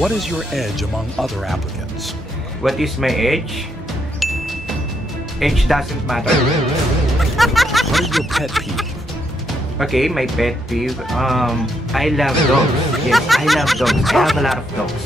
What is your edge among other applicants? What is my age? Age doesn't matter. What is your pet peeve? Okay, my pet peeve. Um, I love dogs. Yes, I love dogs. I have a lot of dogs.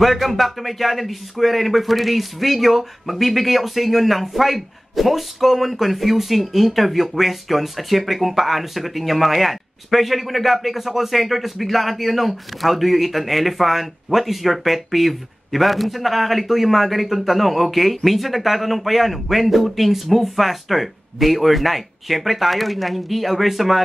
Welcome back to my channel. This is Kuya Renny Boy. For today's video, magbibigay ako sa inyo ng 5 most common confusing interview questions at syempre kung paano sagutin yung mga yan. Especially kung nag-apply ka sa call center tapos bigla kang tinanong, how do you eat an elephant? What is your pet peeve? Diba? Minsan nakakalito yung mga ganitong tanong, okay? Minsan nagtatanong pa yan, when do things move faster? Day or night? Siyempre tayo na hindi aware sa mga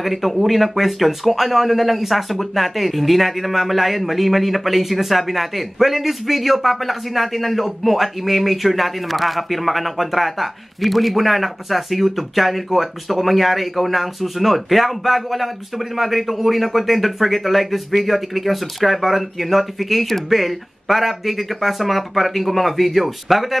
ganitong uri ng questions kung ano-ano na lang isasagot natin. Hindi natin namamalayan, mali-mali na pala yung sinasabi natin. Well, in this video, papalakasin natin ang loob mo at i-make sure natin na makakapirma ka ng kontrata. Libo-libo na nakapasa sa YouTube channel ko at gusto ko mangyari ikaw na ang susunod. Kaya kung bago ka lang at gusto mo rin mga ganitong uri ng content, don't forget to like this video at i-click yung subscribe button at yung notification bell para updated ka pa sa mga paparating kong mga videos. Bago tayo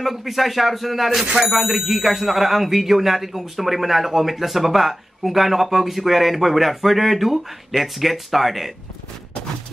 mag-umpisa, shoutout sa nanalo ng 500 Gcash na nakaraang video natin. Kung gusto mo rin manalo, comment lang sa baba kung gaano kapogi si Kuya Renny Boy. Without further ado, let's get started.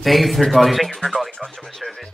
Thank you for calling. Thank you for calling customer service.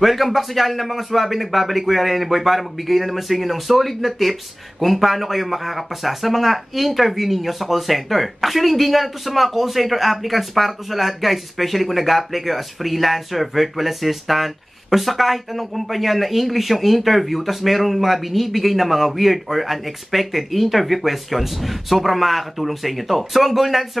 Welcome back sa channel ng mga swabe. Nagbabalik Kuya Rene Boy para magbigay na naman sa inyo ng solid na tips kung paano kayo makakapasa sa mga interview ninyo sa call center. Actually, hindi nga to sa mga call center applicants para to sa lahat guys. Especially kung nag-apply kayo as freelancer, virtual assistant, o sa kahit anong kumpanya na English yung interview, tas merong mga binibigay na mga weird or unexpected interview questions, sobrang makakatulong sa inyo to. So, ang goal natin sa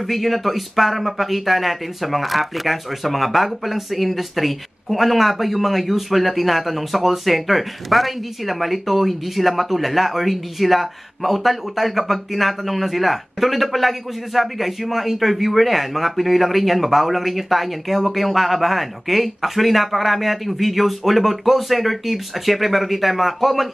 video na to is para mapakita natin sa mga applicants or sa mga bago pa lang sa industry kung ano nga ba yung mga usual na tinatanong sa call center para hindi sila malito, hindi sila matulala, or hindi sila mautal-utal kapag tinatanong na sila. Tulad na palagi kong sinasabi guys, yung mga interviewer na yan, mga Pinoy lang rin yan, mabaho lang rin yung taan yan, kaya huwag kayong kakabahan, okay? Actually, napakarami nating videos all about call center tips at syempre meron din tayong mga common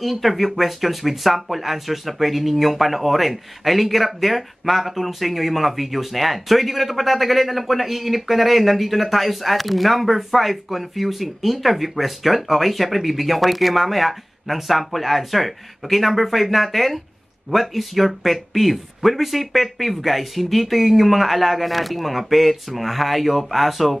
interview questions with sample answers na pwede ninyong panoorin. I link it up there, makakatulong sa inyo yung mga videos na yan. So, hindi ko na ito patatagalin, alam ko na iinip ka na rin, nandito na tayo sa ating number 5 confused using interview question. Okay, syempre bibigyan ko rin kayo mamaya ng sample answer. Okay, number 5 natin. What is your pet peeve? When we say pet peeve guys, hindi to yun yung mga alaga nating mga pets, mga hayop, aso,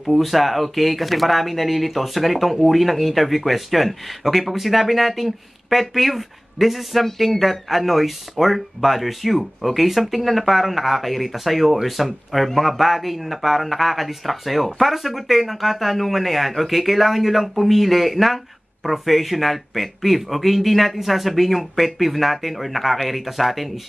pusa, okay? Kasi maraming nalilito sa ganitong uri ng interview question. Okay, pag sinabi nating pet peeve, this is something that annoys or bothers you. Okay? Something na, na parang nakakairita sa'yo or, some, or mga bagay na, na parang nakaka-distract sa'yo. Para sagutin ang katanungan na yan, okay, kailangan nyo lang pumili ng professional pet peeve. Okay, hindi natin sasabihin yung pet peeve natin or nakakairita sa atin is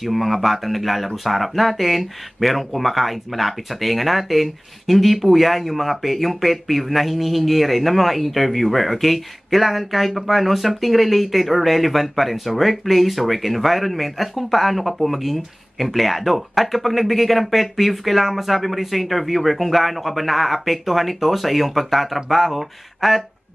yung mga batang naglalaro sa harap natin, merong kumakain malapit sa tenga natin. Hindi po yan yung mga pet, yung pet peeve na hinihingi rin ng mga interviewer. Okay, kailangan kahit pa paano something related or relevant pa rin sa workplace, sa work environment, at kung paano ka po maging empleyado. At kapag nagbigay ka ng pet peeve, kailangan masabi mo rin sa interviewer kung gaano ka ba naaapektuhan ito sa iyong pagtatrabaho at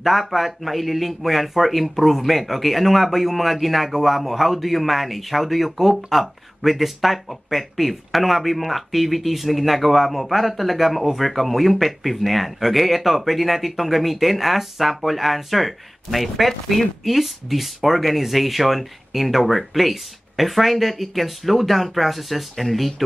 dapat maililink mo yan for improvement. Okay, ano nga ba yung mga ginagawa mo? How do you manage? How do you cope up with this type of pet peeve? Ano nga ba yung mga activities na ginagawa mo para talaga ma-overcome mo yung pet peeve na yan? Okay, ito, pwede natin itong gamitin as sample answer. My pet peeve is disorganization in the workplace. I find that it can slow down processes and lead to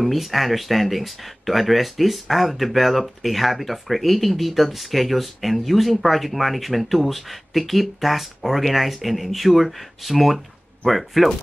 misunderstandings. To address this, I have developed a habit of creating detailed schedules and using project management tools to keep tasks organized and ensure smooth workflow.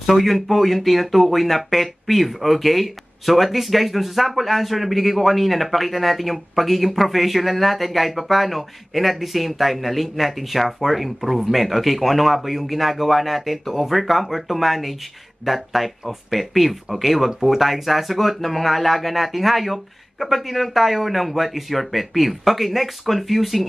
So yun po yung tinutukoy na pet peeve, okay? So at least guys, dun sa sample answer na binigay ko kanina, napakita natin yung pagiging professional natin kahit papano and at the same time na link natin siya for improvement. Okay, kung ano nga ba yung ginagawa natin to overcome or to manage that type of pet peeve. Okay, wag po tayong sasagot ng mga alaga nating hayop kapag tinanong tayo ng what is your pet peeve. Okay, next confusing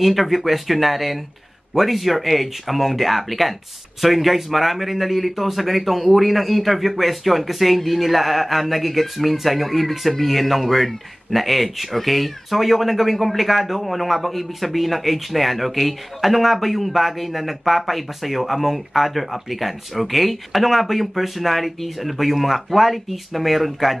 interview question natin What is your age among the applicants? So yun guys, marami rin nalilito sa ganitong uri ng interview question kasi hindi nila uh, nagigets minsan yung ibig sabihin ng word na age, okay? So ayoko nang gawing komplikado kung ano nga bang ibig sabihin ng age na yan, okay? Ano nga ba yung bagay na nagpapaiba sa'yo among other applicants, okay? Ano nga ba yung personalities, ano ba yung mga qualities na meron ka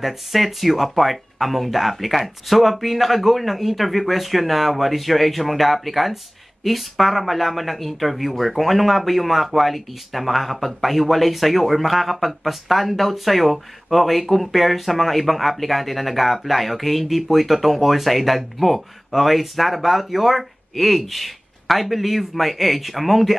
that sets you apart among the applicants? So ang pinaka-goal ng interview question na what is your age among the applicants? is para malaman ng interviewer kung ano nga ba yung mga qualities na makakapagpahiwalay sa'yo or makakapagpa-standout sa'yo, okay, compare sa mga ibang aplikante na nag apply Okay, hindi po ito tungkol sa edad mo. Okay, it's not about your age. I believe my age among the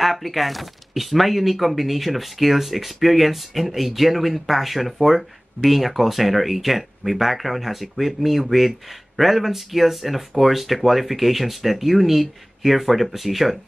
applicants is my unique combination of skills, experience, and a genuine passion for being a call center agent. My background has equipped me with relevant skills and of course the qualifications that you need here for the position.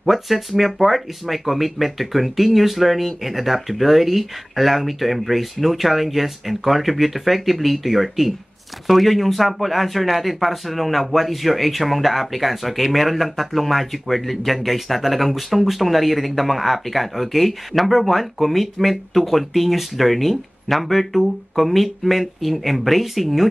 What sets me apart is my commitment to continuous learning and adaptability, allowing me to embrace new challenges and contribute effectively to your team. So, yun yung sample answer natin para sa tanong na what is your age among the applicants, okay? Meron lang tatlong magic word dyan, guys, na talagang gustong-gustong naririnig ng mga applicant, okay? Number one, commitment to continuous learning. Number two, commitment in embracing new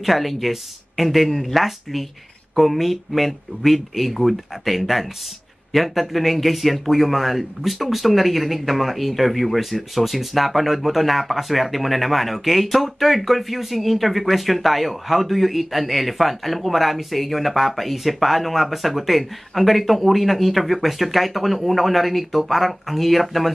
challenges. And then, lastly, commitment with a good attendance. Yan tatlo na yun guys, yan po yung mga gustong-gustong naririnig ng mga interviewers. So since napanood mo to, napakaswerte mo na naman, okay? So third confusing interview question tayo. How do you eat an elephant? Alam ko marami sa inyo napapaisip, paano nga ba sagutin? Ang ganitong uri ng interview question, kahit ako nung una ko narinig to, parang ang hirap naman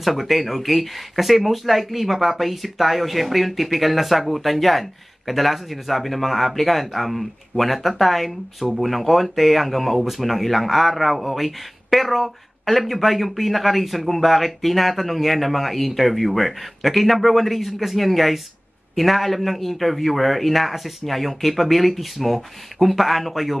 sagutin, okay? Kasi most likely, mapapaisip tayo, syempre yung typical na sagutan dyan kadalasan sinasabi ng mga applicant, um, one at a time, subo ng konti, hanggang maubos mo ng ilang araw, okay? Pero, alam nyo ba yung pinaka-reason kung bakit tinatanong yan ng mga interviewer? Okay, number one reason kasi yan guys, inaalam ng interviewer, ina-assess niya yung capabilities mo kung paano kayo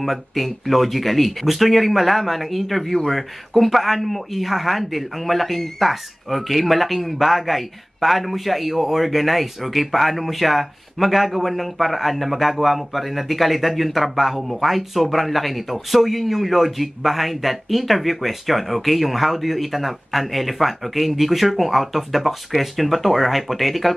mag-think logically. Gusto niya rin malaman ng interviewer kung paano mo i-handle ang malaking task, okay? Malaking bagay paano mo siya i-organize, okay? Paano mo siya magagawan ng paraan na magagawa mo pa rin na dekalidad yung trabaho mo kahit sobrang laki nito. So, yun yung logic behind that interview question, okay? Yung how do you eat an, an elephant, okay? Hindi ko sure kung out of the box question ba to or hypothetical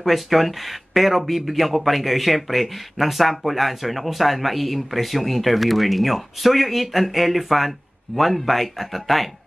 question, pero bibigyan ko pa rin kayo syempre ng sample answer na kung saan mai-impress yung interviewer ninyo. So, you eat an elephant one bite at a time.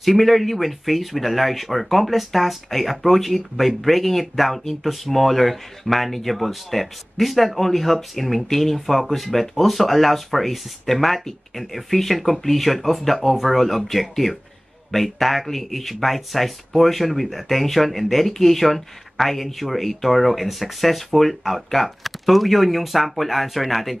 Similarly, when faced with a large or complex task, I approach it by breaking it down into smaller, manageable steps. This not only helps in maintaining focus but also allows for a systematic and efficient completion of the overall objective. By tackling each bite-sized portion with attention and dedication, I ensure a thorough and successful outcome. So, yun yung sample answer natin.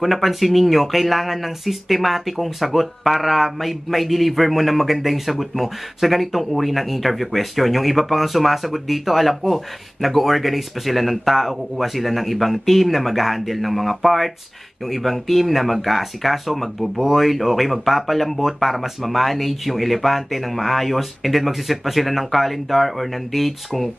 Kung napansin ninyo, kailangan ng sistematikong sagot para may, may deliver mo na maganda yung sagot mo sa ganitong uri ng interview question. Yung iba pang sumasagot dito, alam ko, nag-organize pa sila ng tao, kukuha sila ng ibang team na mag-handle ng mga parts, yung ibang team na mag-aasikaso, magbo-boil, okay, magpapalambot para mas ma-manage yung elepante ng maayos, and then magsiset pa sila ng calendar or ng dates kung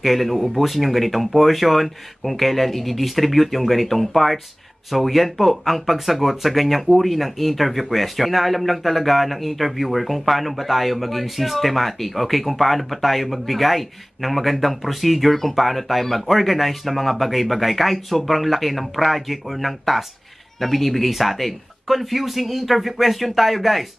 kailan uubusin yung ganitong portion, kung kailan i-distribute yung ganitong parts. So, yan po ang pagsagot sa ganyang uri ng interview question. Inaalam lang talaga ng interviewer kung paano ba tayo maging systematic. Okay, kung paano ba tayo magbigay ng magandang procedure, kung paano tayo mag-organize ng mga bagay-bagay kahit sobrang laki ng project or ng task na binibigay sa atin. Confusing interview question tayo guys.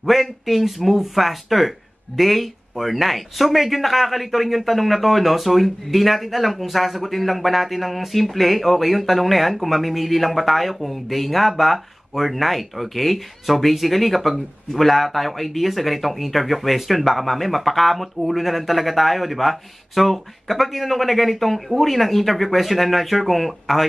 When things move faster, day or night. So medyo nakakalito rin yung tanong na to, no? So hindi natin alam kung sasagutin lang ba natin ng simple, okay, yung tanong na yan, kung mamimili lang ba tayo kung day nga ba or night, okay? So basically, kapag wala tayong idea sa ganitong interview question, baka mamaya mapakamot ulo na lang talaga tayo, di ba? So, kapag tinanong ka na ganitong uri ng interview question, I'm not sure kung uh,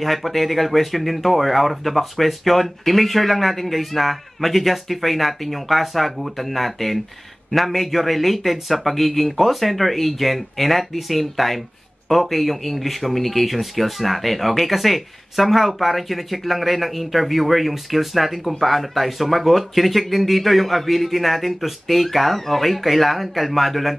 hypothetical question din to or out of the box question, i-make sure lang natin guys na ma-justify natin yung kasagutan natin na medyo related sa pagiging call center agent and at the same time okay yung English communication skills natin. Okay, kasi somehow parang chinecheck lang rin ng interviewer yung skills natin kung paano tayo sumagot. Chinecheck din dito yung ability natin to stay calm. Okay, kailangan kalmado lang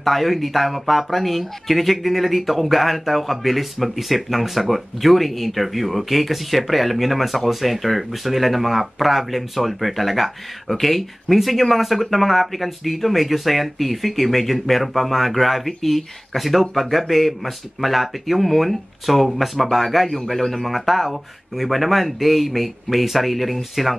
tayo, hindi tayo mapapraning. Chinecheck din nila dito kung gaano tayo kabilis mag-isip ng sagot during interview. Okay, kasi syempre alam niyo naman sa call center, gusto nila ng mga problem solver talaga. Okay, minsan yung mga sagot ng mga applicants dito medyo scientific eh, medyo meron pa mga gravity kasi daw pag gabi mas malaki malapit yung moon, so mas mabagal yung galaw ng mga tao. Yung iba naman, day, may, may sarili ring silang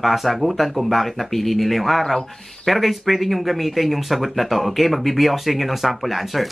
kasagutan kung bakit napili nila yung araw. Pero guys, pwede nyo gamitin yung sagot na to, okay? Magbibigay ako sa inyo ng sample answer.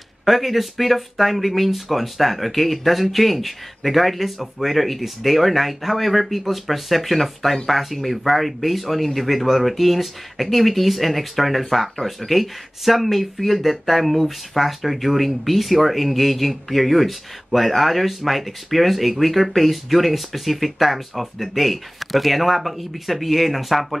Okay, the speed of time remains constant, okay? It doesn't change, regardless of whether it is day or night. However, people's perception of time passing may vary based on individual routines, activities, and external factors, okay? Some may feel that time moves faster during busy or engaging periods, while others might experience a quicker pace during specific times of the day. Okay, ano nga bang ibig sabihin ng sample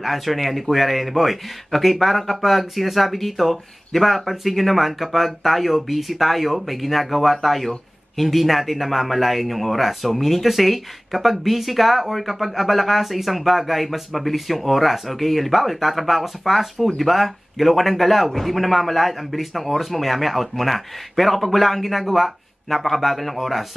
answer na yan ni Kuya Rene Boy? Okay, parang kapag sinasabi dito, di ba, pansin nyo naman, kapag tayo, busy tayo, may ginagawa tayo, hindi natin namamalayan yung oras. So, meaning to say, kapag busy ka or kapag abala ka sa isang bagay, mas mabilis yung oras. Okay? Halimbawa, nagtatrabaho ka sa fast food, di ba? Galaw ka ng galaw, hindi mo namamalayan, ang bilis ng oras mo, maya-maya out mo na. Pero kapag wala kang ginagawa, napakabagal ng oras.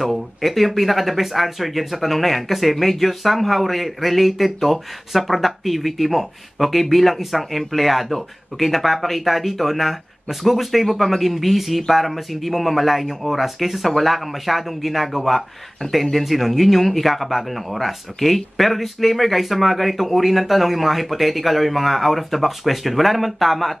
So, ito yung pinaka the best answer dyan sa tanong na yan kasi medyo somehow re- related to sa productivity mo. Okay, bilang isang empleyado. Okay, napapakita dito na mas gugustuhin mo pa maging busy para mas hindi mo mamalayan yung oras kaysa sa wala kang masyadong ginagawa ang tendency nun, yun yung ikakabagal ng oras, okay? Pero disclaimer guys, sa mga ganitong uri ng tanong, yung mga hypothetical or yung mga out of the box question, wala naman tama at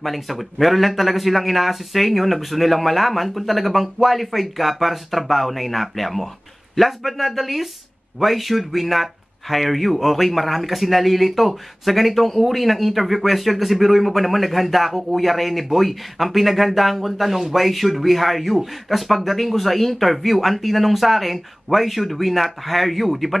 maling sagot. Meron lang talaga silang ina-assess sa inyo na gusto nilang malaman kung talaga bang qualified ka para sa trabaho na ina-apply mo. Last but not the least, why should we not hire you. Okay, marami kasi nalilito sa ganitong uri ng interview question kasi biruin mo ba naman naghanda ako Kuya Rene Boy. Ang pinaghandaan kong tanong, why should we hire you? Tapos pagdating ko sa interview, ang tinanong sa akin, why should we not hire you? Di ba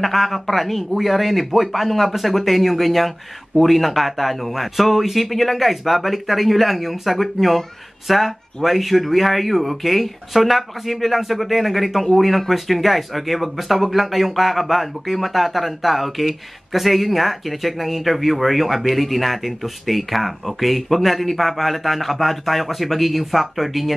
nakakapraning Kuya Rene Boy? Paano nga ba sagutin yung ganyang uri ng katanungan? So isipin nyo lang guys, babalik ta nyo lang yung sagot nyo sa why should we hire you, okay? So napakasimple lang sagutin ng ganitong uri ng question guys, okay? Wag basta wag lang kayong kakabahan, wag kayong matataranta, okay? Kasi yun nga, chinecheck ng interviewer yung ability natin to stay calm, okay? Wag natin ipapahalata na kabado tayo kasi magiging factor din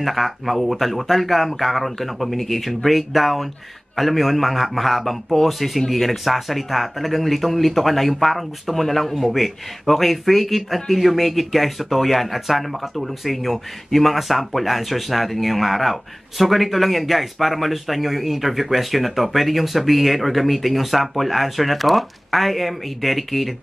yan na mauutal-utal ka, magkakaroon ka ng communication breakdown, alam mo yun, mga mahabang poses, hindi ka nagsasalita, talagang litong-lito ka na, yung parang gusto mo na lang umuwi. Okay, fake it until you make it guys, totoo yan. At sana makatulong sa inyo yung mga sample answers natin ngayong araw. So ganito lang yan guys, para malusutan nyo yung interview question na to. Pwede yung sabihin or gamitin yung sample answer na to. I am a dedicated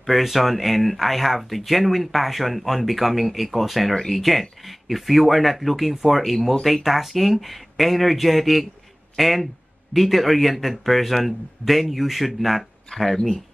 person and I have the genuine passion on becoming a call center agent. If you are not looking for a multitasking, energetic, and detail-oriented person, then you should not hire me.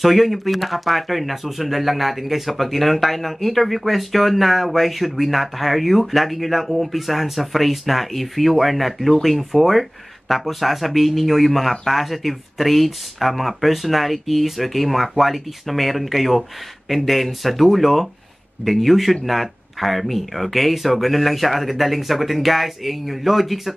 So, yun yung pinaka-pattern na susundan lang natin guys. Kapag tinanong tayo ng interview question na why should we not hire you, lagi nyo lang uumpisahan sa phrase na if you are not looking for, tapos sasabihin niyo yung mga positive traits, uh, mga personalities, okay, mga qualities na meron kayo. And then sa dulo, then you should not hire me. Okay? So, ganun lang siya kadaling sagutin guys. Ayun yung logic sa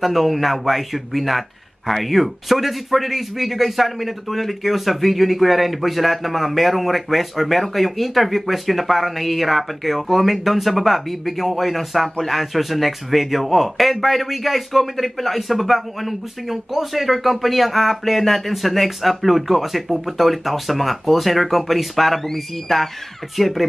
tanong na why should we not hire you. So that's it for today's video guys. Sana may natutunan ulit kayo sa video ni Kuya Randy Boy sa lahat ng mga merong request or meron kayong interview question na parang nahihirapan kayo. Comment down sa baba. Bibigyan ko kayo ng sample answer sa next video ko. And by the way guys, comment rin pala kayo sa baba kung anong gusto nyong call center company ang a-apply natin sa next upload ko kasi pupunta ulit ako sa mga call center companies para bumisita at syempre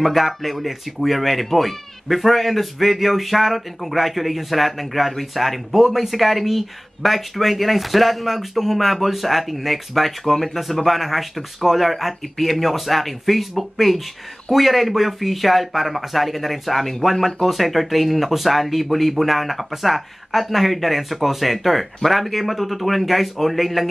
mag-apply ulit si Kuya Randy Boy. Before I end this video, shoutout and congratulations sa lahat ng graduates sa ating Bold Minds Academy Batch 29. Sa lahat ng mga gustong humabol sa ating next batch, comment lang sa baba ng hashtag scholar at i-PM nyo ako sa aking Facebook page, Kuya Renny Boy Official, para makasali ka na rin sa aming one-month call center training na kung saan libo-libo na ang nakapasa at na-heard na rin sa call center. Marami kayong matututunan guys, online lang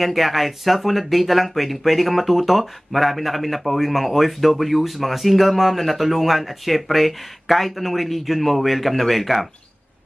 yan, kaya kahit cellphone at data lang, pwedeng pwede kang matuto. Marami na kami napauwing mga OFWs, mga single mom na natulungan at syempre, kahit anong religion mo, welcome na welcome.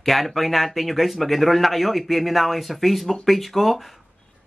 Kaya ano pang inaantay nyo guys, mag-enroll na kayo. I-PM nyo na ako sa Facebook page ko.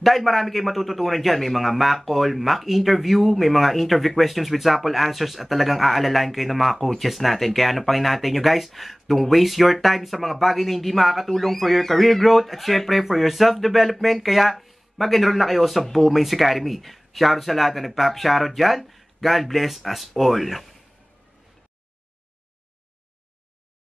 Dahil marami kayong matututunan dyan. May mga mock call, mock interview, may mga interview questions with sample answers at talagang aalalahan kayo ng mga coaches natin. Kaya ano pang inaantay nyo guys, don't waste your time sa mga bagay na hindi makakatulong for your career growth at syempre for your self-development. Kaya mag-enroll na kayo sa Bowmines Academy. Shoutout sa lahat na nagpap-shoutout dyan. God bless us all.